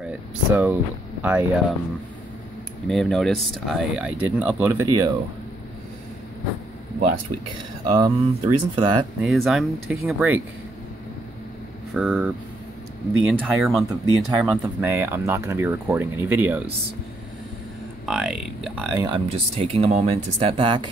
Alright, so I, um, you may have noticed I, I didn't upload a video last week. Um, the reason for that is I'm taking a break for the entire month of the entire month of May. I'm not going to be recording any videos. I, I I'm just taking a moment to step back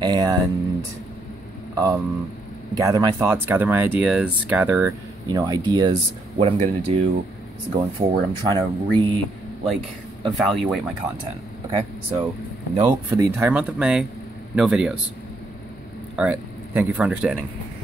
and um, gather my thoughts, gather my ideas, gather you know ideas, what I'm going to do going forward. I'm trying to re like evaluate my content. Okay, so no for the entire month of May, no videos. All right, thank you for understanding.